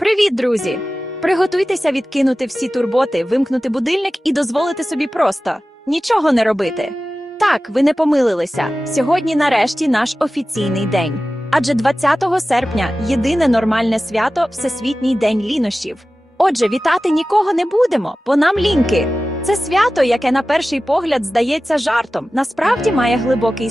Привіт, друзі! Приготуйтеся відкинути всі турботи, вимкнути будильник і дозволити собі просто нічого не робити. Так, ви не помилилися. Сьогодні, нарешті, наш офіційний день. Адже 20 серпня єдине нормальне свято Всесвітній день лінощів. Отже, вітати нікого не будемо, бо нам ліньки. Це свято, яке на перший погляд здається жартом, насправді має глибокий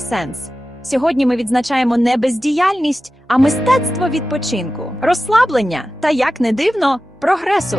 сенс. Сьогодні ми відзначаємо не бездіяльність, а мистецтво відпочинку, розслаблення та, як не дивно, прогресу.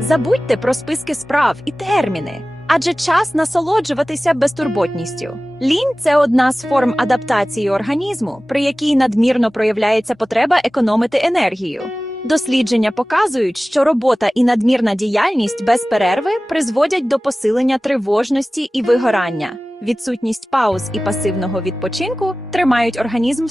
Забудьте про списки справ і терміни, адже час насолоджуватися безтурботністю. Лінь це одна з форм адаптації організму, при якій надмірно проявляється потреба економити енергію. Дослідження показують, що робота і надмірна діяльність без перерви призводять до посилення тривожності і вигорання. Відсутність пауз і пасивного відпочинку тримають організм в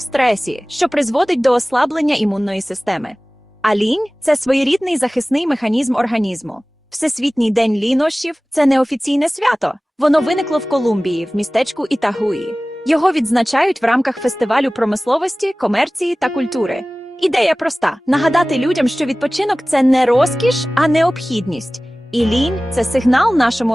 стресі, що призводить до ослаблення імунної системи. А лінь це своєрідний захисний механізм організму. Всесвітній день лінощів це неофіційне свято. Воно виникло в Колумбії, в містечку Ітагуї. Його відзначають в рамках фестивалю промисловості, комерції та культури. Ідея проста: нагадати людям, що відпочинок це не розкіш, а необхідність. І лінь це сигнал нашому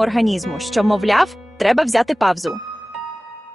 організму, що, мовляв, треба взяти павзу.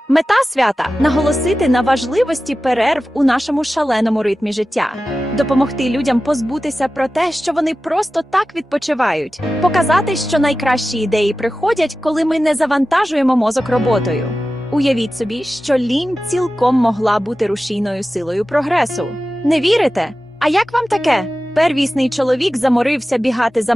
Мета свята наголосити на важливості перерв у нашому шаленому ритмі життя, допомогти людям позбутися про те, що вони просто так відпочивають, показати, що найкращі ідеї приходять, коли ми не завантажуємо мозок роботою. Уявіть собі, що лінь цілком могла бути рушійною силою прогресу. Не вірите? А як вам таке? Первісний чоловік заморився бігати за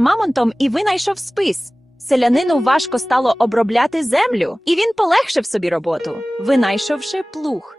мамонтом і винайшов спис. Селянину важко стало обробляти землю, і він полегшив собі роботу, винайшовши плуг.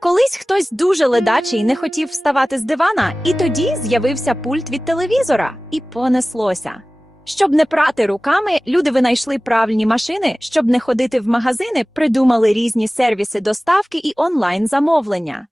Колись хтось дуже ледачий не хотів вставати з дивана, і тоді з'явився пульт від телевізора, і понеслося. Щоб не прати руками, люди винайшли правильні машини, щоб не ходити в магазини, придумали різні сервіси доставки і онлайн замовлення.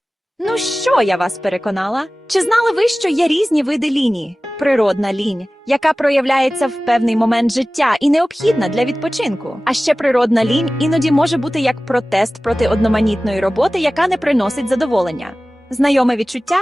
Ну що я вас переконала? Чи знали ви, що є різні види лінії? Природна лінь, яка проявляється в певний момент життя і необхідна для відпочинку. А ще природна лінь іноді може бути як протест проти одноманітної роботи, яка не приносить задоволення. Знайоме відчуття?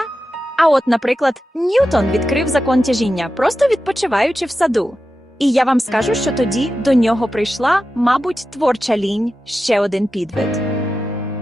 А от, наприклад, Ньютон відкрив закон тяжіння, просто відпочиваючи в саду. І я вам скажу, що тоді до нього прийшла, мабуть, творча лінь, ще один підвид.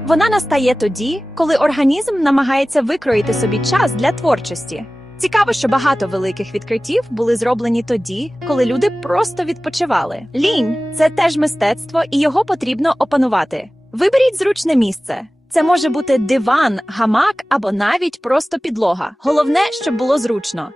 Вона настає тоді, коли організм намагається викроїти собі час для творчості. Цікаво, що багато великих відкриттів були зроблені тоді, коли люди просто відпочивали. Лінь це теж мистецтво, і його потрібно опанувати. Виберіть зручне місце. Це може бути диван, гамак або навіть просто підлога. Головне, щоб було зручно.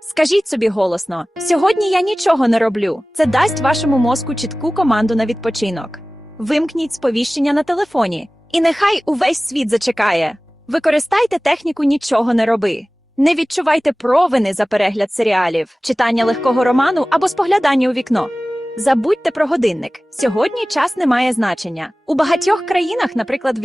Скажіть собі голосно: сьогодні я нічого не роблю. Це дасть вашому мозку чітку команду на відпочинок. Вимкніть сповіщення на телефоні, і нехай увесь світ зачекає. Використайте техніку нічого не роби. Не відчувайте провини за перегляд серіалів, читання легкого роману або споглядання у вікно. Забудьте про годинник. Сьогодні час не має значення. У багатьох країнах, наприклад, в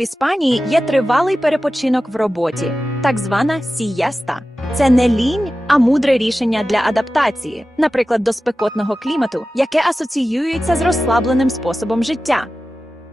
Іспанії, є тривалий перепочинок в роботі, так звана сієста. Це не лінь, а мудре рішення для адаптації, наприклад, до спекотного клімату, яке асоціюється з розслабленим способом життя.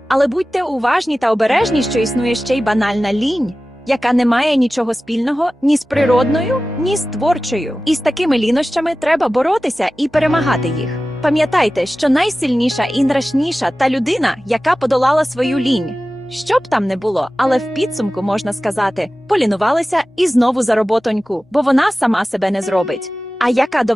Але будьте уважні та обережні, що існує ще й банальна лінь, яка не має нічого спільного ні з природною, ні з творчою. І з такими лінощами треба боротися і перемагати їх. Пам'ятайте, що найсильніша і страшніша та людина, яка подолала свою лінь. Що б там не було, але в підсумку можна сказати, полінувалися і знову за роботоньку, бо вона сама себе не зробить. А яка до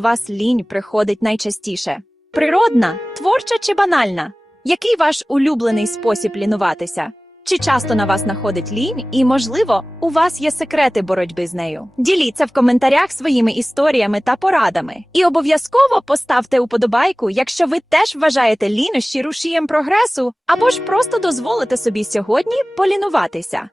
вас лінь приходить найчастіше? Природна, творча чи банальна? Який ваш улюблений спосіб лінуватися? Чи часто на вас находить лінь, і, можливо, у вас є секрети боротьби з нею? Діліться в коментарях своїми історіями та порадами. І обов'язково поставте уподобайку, якщо ви теж вважаєте лінощі рушієм прогресу, або ж просто дозволите собі сьогодні полінуватися.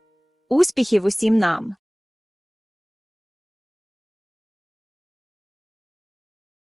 Успіхів усім нам!